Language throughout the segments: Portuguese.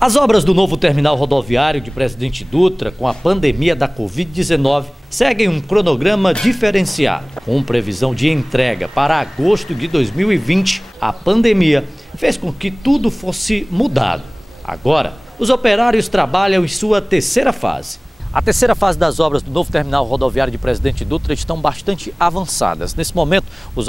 As obras do novo terminal rodoviário de Presidente Dutra, com a pandemia da Covid-19, seguem um cronograma diferenciado. Com previsão de entrega para agosto de 2020, a pandemia fez com que tudo fosse mudado. Agora, os operários trabalham em sua terceira fase. A terceira fase das obras do novo terminal rodoviário de Presidente Dutra estão bastante avançadas. Nesse momento, os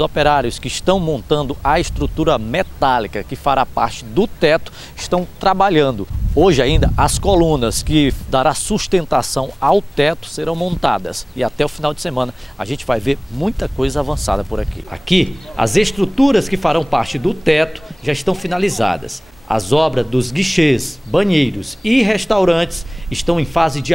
operários que estão montando a estrutura metálica que fará parte do teto estão trabalhando. Hoje ainda, as colunas que dará sustentação ao teto serão montadas e até o final de semana a gente vai ver muita coisa avançada por aqui. Aqui, as estruturas que farão parte do teto já estão finalizadas. As obras dos guichês, banheiros e restaurantes estão em fase de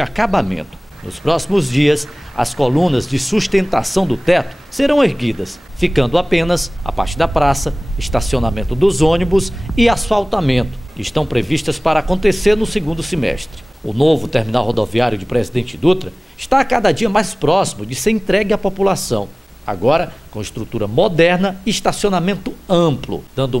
acabamento. Nos próximos dias, as colunas de sustentação do teto serão erguidas, ficando apenas a parte da praça, estacionamento dos ônibus e asfaltamento, que estão previstas para acontecer no segundo semestre. O novo terminal rodoviário de Presidente Dutra está a cada dia mais próximo de ser entregue à população. Agora, com estrutura moderna e estacionamento amplo, dando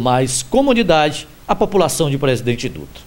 mais comodidade à população de Presidente Dutra.